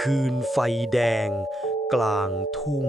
คืนไฟแดง กลางทุ่ง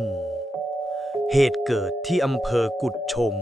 เหตุเกิดที่อำเภอกุดชม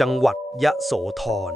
จังหวัดยะโสธร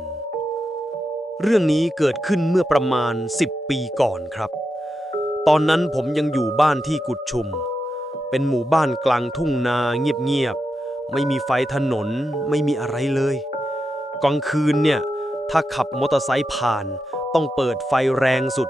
เรื่องนี้เกิดขึ้นเมื่อประมาณ 10 ปีก่อนครับ ตอนนั้นผมยังอยู่บ้านที่กุดชุม เป็นหมู่บ้านกลางทุ่งนาเงียบๆ ไม่มีไฟถนน ไม่มีอะไรเลย กลางคืนเนี่ย ถ้าขับมอเตอร์ไซค์ผ่าน ต้องเปิดไฟแรงสุด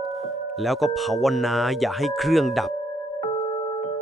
แล้วก็ภาวนาอย่าให้เครื่องดับ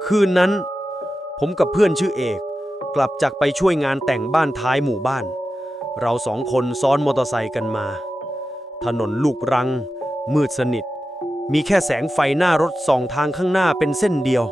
คืนนั้น ผมกับเพื่อนชื่อเอก กลับจากไปช่วยงานแต่งบ้านท้ายหมู่บ้าน เราสองคนซ้อนมอเตอร์ไซค์กันมา ถนนลูกรัง มืดสนิท มีแค่แสงไฟหน้ารถสองทางข้างหน้าเป็นเส้นเดียว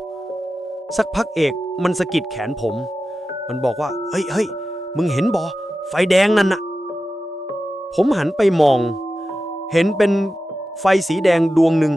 สักพักเอกมันสะกิดแขนผม มันบอกว่า เฮ้ยเฮ้ยมึงเห็นบอไฟแดงนั่นน่ะ ผมหันไปมอง เห็นเป็น ไฟสีแดงดวงหนึ่ง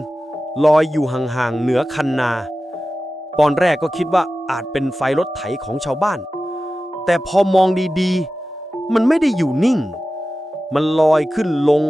ลอยอยู่ห่างๆเหนือคันนา ตอนแรกก็คิดว่าอาจเป็นไฟรถไถของชาวบ้าน แต่พอมองดีๆ มันไม่ได้อยู่นิ่ง มันลอยขึ้นลง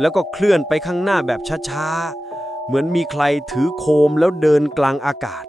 แล้วก็เคลื่อนไปข้างหน้าแบบช้าๆ เหมือนมีใครถือโคมแล้วเดินกลางอากาศ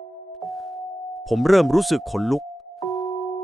ผมเริ่มรู้สึกขนลุก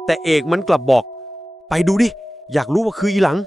แต่เอกมันกลับบอก ไปดูดิ อยากรู้ว่าคืออีหลัง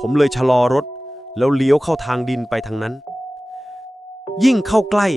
ผมเลยชะลอรถ แล้วเลี้ยวเข้าทางดินไปทางนั้น ยิ่งเข้าใกล้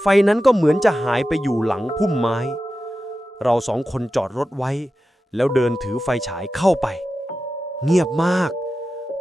ไฟนั้นก็เหมือนจะหายไปอยู่หลังพุ่มไม้ เราสองคนจอดรถไว้ แล้วเดินถือไฟฉายเข้าไป เงียบมาก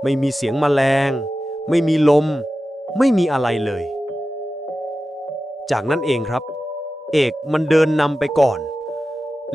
ไม่มีเสียงแมลง ไม่มีลม ไม่มีอะไรเลย จากนั้นเองครับ เอกมันเดินนำไปก่อน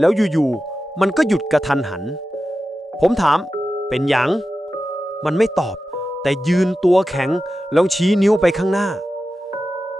แล้วอยู่ๆมันก็หยุดกระทันหัน ผมถามเป็นหยัง มันไม่ตอบ แต่ยืนตัวแข็งแล้วชี้นิ้วไปข้างหน้า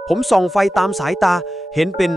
ผมส่องไฟตามสายตาเห็นเป็น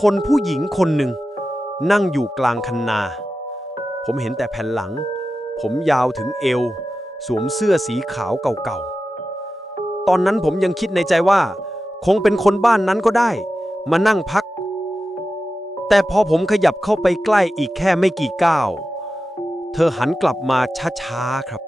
คนผู้หญิงคนหนึ่ง นั่งอยู่กลางคันนา ผมเห็นแต่แผ่นหลัง ผมยาวถึงเอว สวมเสื้อสีขาวเก่าๆ ตอนนั้นผมยังคิดในใจว่า คงเป็นคนบ้านนั้นก็ได้ มานั่งพัก แต่พอผมขยับเข้าไปใกล้อีกแค่ไม่กี่ก้าว เธอหันกลับมาช้าๆครับ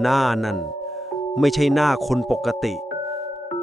หน้านั้นไม่ใช่หน้าคนปกติ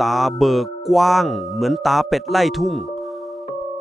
ตาเบิกกว้าง เหมือนตาเป็ดไล่ทุ่ง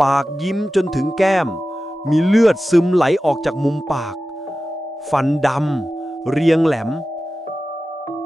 ปากยิ้มจนถึงแก้ม มีเลือดซึมไหลออกจากมุมปาก ฟันดำเรียงแหลม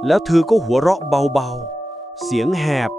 แล้วเธอก็หัวเราะเบาๆ เสียงแหบ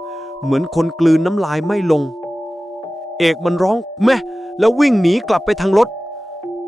เหมือนคนกลืนน้ำลายไม่ลง เอกมันร้องแม่แล้ววิ่งหนีกลับไปทางรถ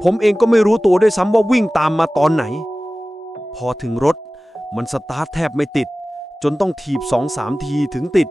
ผมเองก็ไม่รู้ตัวด้วยซ้ำว่าวิ่งตามมาตอนไหน พอถึงรถ มันสตาร์ทแทบไม่ติด จนต้องถีบสองสามทีถึงติด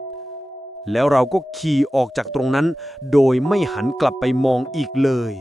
แล้วเราก็ขี่ออกจากตรงนั้น โดยไม่หันกลับไปมองอีกเลย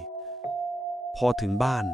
พอถึงบ้าน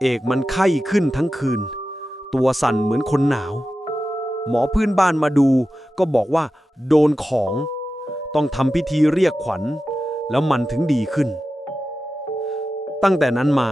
เอกมันไข้ขึ้นทั้งคืน ตัวสั่นเหมือนคนหนาว หมอพื้นบ้านมาดูก็บอกว่า โดนของ ต้องทำพิธีเรียกขวัญ แล้วมันถึงดีขึ้น ตั้งแต่นั้นมา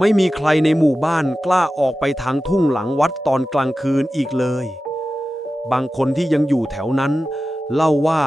ไม่มีใครในหมู่บ้านกล้าออกไปทางทุ่งหลังวัดตอนกลางคืนอีกเลย บางคนที่ยังอยู่แถวนั้น เล่าว่า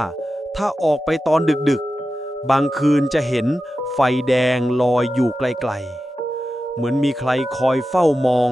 ถ้าออกไปตอนดึกๆ บางคืนจะเห็นไฟแดงลอยอยู่ไกลๆ เหมือนมีใครคอยเฝ้ามอง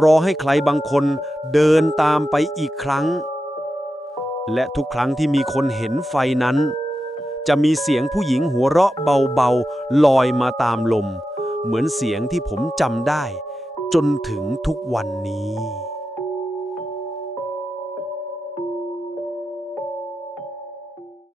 รอให้ใครบางคนเดินตามไปอีกครั้ง และทุกครั้งที่มีคนเห็นไฟนั้น จะมีเสียงผู้หญิงหัวเราะเบาๆลอยมาตามลม เหมือนเสียงที่ผมจำได้ จนถึงทุกวันนี้